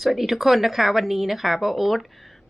สวัสดีทุกคนนะคะวันนี้นะคะป้าโอ๊ต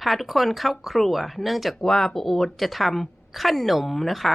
พาทุกคนเข้าครัว เนื่องจากว่าป้าโอ๊ตจะทำขนมนะคะ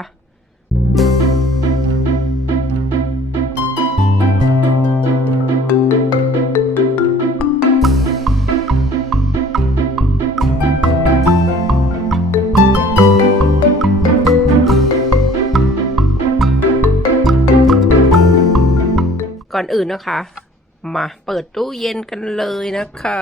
ก่อนอื่นนะคะ มาเปิดตู้เย็นกันเลยนะคะ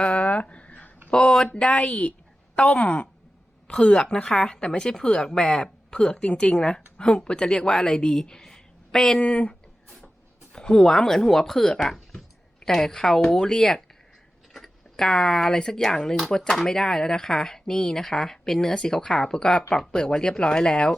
โพดได้ต้มเผือกนะคะ แต่ไม่ใช่เผือกแบบเผือกจริง ๆ นะโพดจะเรียกว่าอะไรดี เป็นหัวเหมือนหัวเผือกอะแต่เขาเรียกกาอะไรสักอย่างหนึ่งโพดจำไม่ได้แล้วนะคะ นี่นะคะ เป็นเนื้อสีขาวๆโพดก็ปลอกเปลือกไว้เรียบร้อยแล้ว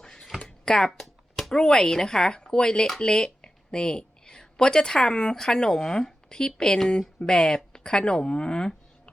กับกล้วยนะคะ กล้วยเละๆนี่โปจะทำขนม ที่เป็นแบบขนม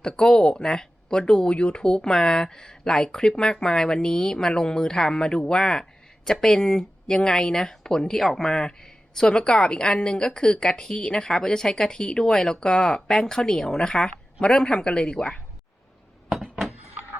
ตะโก้นะโปดู YouTube มาหลายคลิปมากมายวันนี้มาลงมือทำมาดูว่าจะเป็นยังไงนะ ผลที่ออกมา ส่วนประกอบอีกอันหนึงก็คือกะทินะคะโปจะใช้กะทิด้วยแล้วก็แป้งข้าวเหนียวนะคะ มาเริ่มทำกันเลยดีกว่า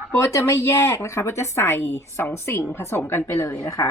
โปจะไม่แยกนะคะโปจะใส่สองสิ่งผสมกันไปเลยนะคะ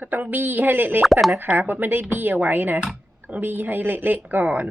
ก็ ต้องบี้ให้เละๆก่อนนะคะเพราะไม่ได้บี้เอาไว้นะ ต้องบี้ให้เละๆก่อน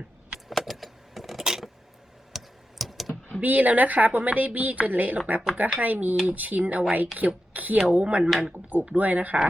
บี้แล้วนะคะผมไม่ได้บี้จนเละหรอกนะผมก็ให้มีชิ้นเอาไว้เคี้ยวๆมันๆกรุบๆด้วยนะคะ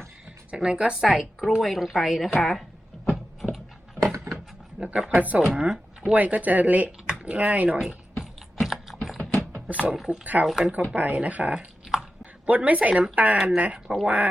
จากนั้นก็ใส่กล้วยลงไปนะคะ แล้วก็ผสมกล้วยก็จะเละง่ายหน่อย ผสมคลุกเคล้ากันเข้าไปนะคะปดไม่ใส่น้ำตาลนะ เพราะว่า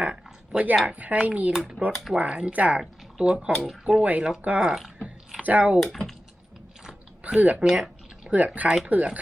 ก็อยากให้มีรสหวานจากตัวของกล้วยแล้วก็เจ้าเผือกเนี้ยเผือกคล้ายเผือก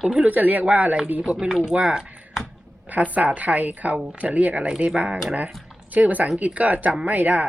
ผมไม่รู้จะเรียกว่าอะไรดีผมไม่รู้ว่าภาษาไทยเขาจะเรียกอะไรได้บ้างนะชื่อภาษาอังกฤษก็จำไม่ได้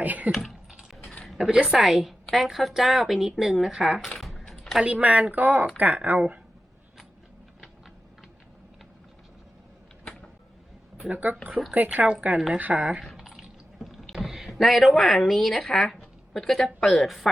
แล้วผมจะใส่แป้งข้าวเจ้าไปนิดนึงนะคะ ปริมาณก็กะเอา แล้วก็คลุกให้เข้ากันนะคะ ในระหว่างนี้นะคะมันก็จะเปิดไฟ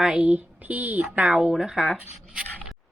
ที่เตานะคะ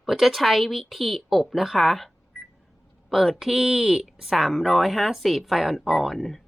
มันจะใช้วิธีอบนะคะ เปิดที่ 350 ไฟอ่อนๆ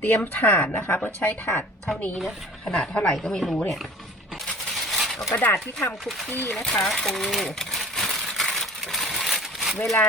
เตรียมถาดนะคะเพราะใช้ถาดเท่านี้นะ ขนาดเท่าไหร่ก็ไม่รู้เนี่ย เอากระดาษที่ทำคุกกี้นะคะปูเวลา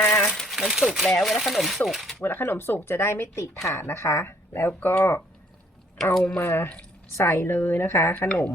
มันสุกแล้วเวลาขนมสุก เวลาขนมสุกจะได้ไม่ติดถาดนะคะ แล้วก็เอามาใส่เลยนะคะ ขนม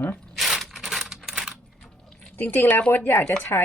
จริงๆแล้วโบทอยากจะใช้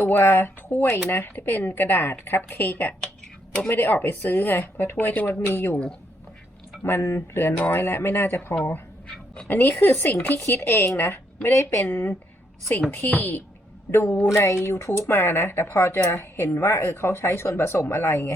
ตัวถ้วยนะ ที่เป็นกระดาษคัพเค้กอะ่ะโบทไม่ได้ออกไปซื้อไงเพราะถ้วยที่บทมีอยู่ มันเหลือน้อยแล้วไม่น่าจะพอ อันนี้คือสิ่งที่คิดเองนะ ไม่ได้เป็นสิ่งที่ ดูใน YouTube มานะ แต่พอจะเห็นว่าเออเขาใช้ส่วนผสมอะไรไง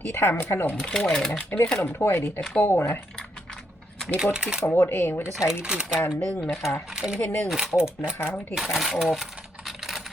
ที่ทำขนมถ้วยนะ ไม่ใช่ขนมถ้วยดิแต่โก้นะนี่โบทคิดของโบทเองว่าจะใช้วิธีการนึ่งนะคะไม่ใช่นึ่งอบนะคะ วิธีการอบ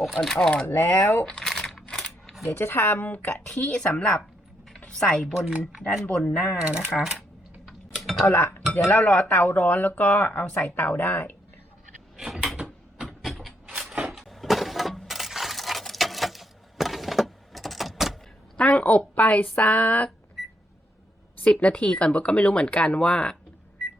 อบอ่อนๆแล้ว เดี๋ยวจะทำกะทิสำหรับใส่บนด้านบนหน้านะคะ เอาละเดี๋ยวเรารอเตาร้อนแล้วก็เอาใส่เตาได้ ตั้ง อบไปสักสิบนาทีก่อนโบก็ไม่รู้เหมือนกันว่า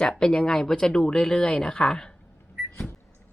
จะเป็นยังไงโบจะดูเรื่อยๆนะคะ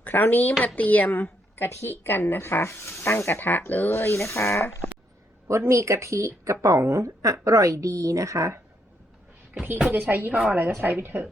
คราวนี้มาเตรียมกะทิกันนะคะ ตั้งกระทะเลยนะคะโบมีกะทิกระป๋องอร่อยดีนะคะ กะทิคุณจะใช้ยี่ห้ออะไรก็ใช้ไปเถอะ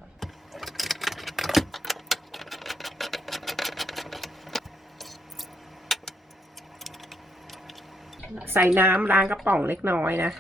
ใส่น้ำล้างกระป๋องเล็กน้อยนะ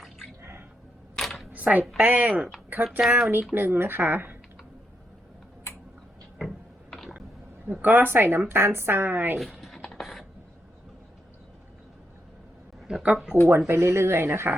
ใส่แป้งข้าวเจ้านิดนึงนะคะ แล้วก็ใส่น้ำตาลทราย แล้วก็กวนไปเรื่อยๆนะคะ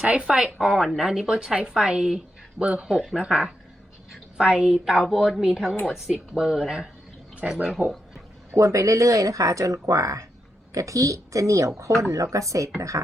ใช้ไฟอ่อนนะอันนี้โบใช้ไฟเบอร์หกนะคะ ไฟเตาโบทมีทั้งหมดสิบเบอร์นะ ใช้เบอร์หกกวนไปเรื่อยๆนะคะ จนกว่า กะทิจะเหนียวข้นแล้วก็เสร็จนะคะ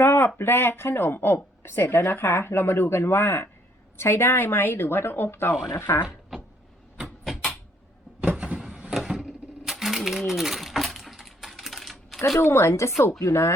รอบแรกขนมอบเสร็จแล้วนะคะ เรามาดูกันว่าใช้ได้ไหมหรือว่าต้องอบต่อนะคะนี่ก็ดูเหมือนจะสุกอยู่นะ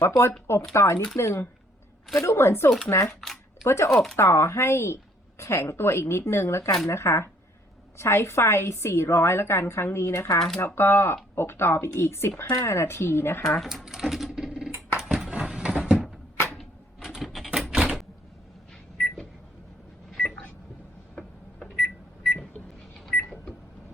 ว่าโปดอบต่อนิดนึง ก็ดูเหมือนสุกนะโปดจะอบต่อให้แข็งตัวอีกนิดนึงแล้วกันนะคะ ใช้ไฟ 400 แล้วกันครั้งนี้นะคะ แล้วก็อบต่อไปอีก 15 นาทีนะคะ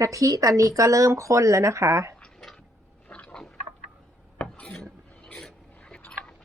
กะทิตอนนี้ก็เริ่มข้นแล้วนะคะ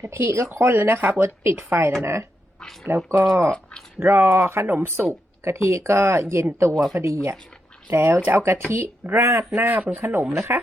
กะ ทิก็ข้นแล้วนะคะปดปิดไฟแล้วนะ แล้วก็รอขนมสุกกะทิก็เย็นตัวพอดีอะ่ะ แล้วจะเอากะทิราดหน้าบนขนมนะคะ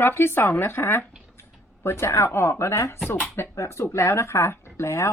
รอบที่สองนะคะปดจะเอาออกแล้วนะ สุกสุกแล้วนะคะ แล้ว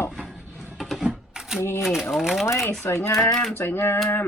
นี่ โอ้ย สวยงาม สวยงาม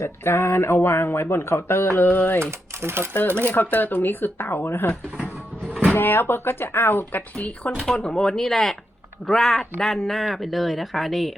จัดการเอาวางไว้บนเคาน์เตอร์เลย บนเคาน์เตอร์ ไม่ใช่เคาน์เตอร์ตรงนี้คือเตานะคะ แล้วเบิร์ตก็จะเอากะทิข้นๆของโบนนี่แหละ ราดด้านหน้าไปเลยนะคะนี่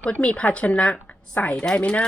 เบิร์ตมีภาชนะใส่ได้ไหมนะ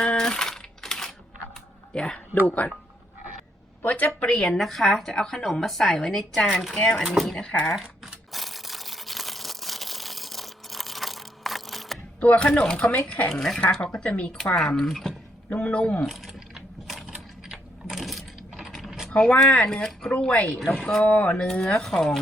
เดี๋ยวดูก่อนเบิร์ตจะเปลี่ยนนะคะ จะเอาขนมมาใส่ไว้ในจานแก้วอันนี้นะคะตัวขนมเขาไม่แข็งนะคะ เขาก็จะมีความนุ่มๆ ราะว่าเนื้อกล้วยแล้วก็เนื้อของ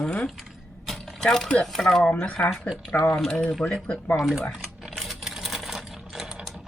เจ้าเผือกปลอมนะคะ เผือกปลอมเออโบเรียกเผือกปลอมดีกว่า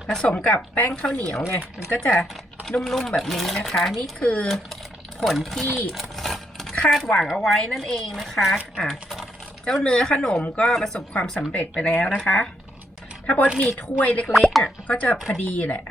ผสมกับแป้งข้าวเหนียวไง มันก็จะนุ่มๆแบบนี้นะคะ นี่คือผลที่คาดหวังเอาไว้นั่นเองนะคะ อะ เจ้าเนื้อขนมก็ประสบความสำเร็จไปแล้วนะคะ ถ้าบดมีถ้วยเล็กๆอะ ก็จะพอดีแหละ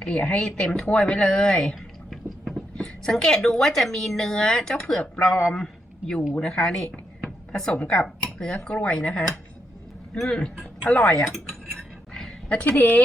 เกลี่ยให้เต็มถ้วยไว้เลย สังเกตดูว่าจะมีเนื้อเจ้าเผือกปลอมอยู่นะคะนี่ ผสมกับเนื้อกล้วยนะคะ อืมอร่อยอะ แล้วทีนี้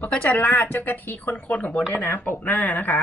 บก็จะราดเจ้ากะทิข้นๆของบดเนี่ยนะโปะหน้านะคะ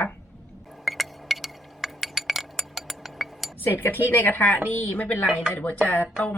เศษกะทิในกระทะนี่ไม่เป็นไรนะเดี๋ยวโบจะต้ม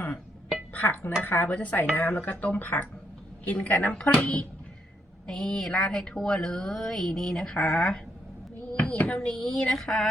ผักนะคะโบจะใส่น้ำแล้วก็ต้มผักกินกับน้ำพริกนี่ราดให้ทั่วเลยนี่นะคะ เท่านี้นะคะ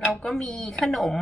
เราก็มีขนม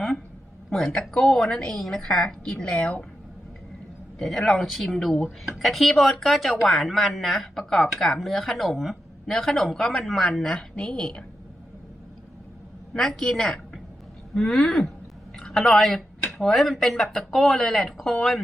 เหมือนตะโก้นั่นเองนะคะ กินแล้ว เดี๋ยวจะลองชิมดูกะทิบดก็จะหวานมันนะ ประกอบกับเนื้อขนม เนื้อขนมก็มันมันนะ นี่ น่ากินอะ่ะ อืม อร่อยโอ้ยมันเป็นแบบตะโก้เลยแหละทุกคน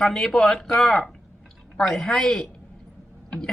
ตอนนี้โบดก็ปล่อยให้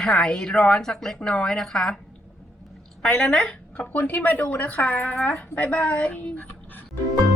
หายร้อนสักเล็กน้อยนะคะ ไปแล้วนะ ขอบคุณที่มาดูนะคะ บ๊ายบาย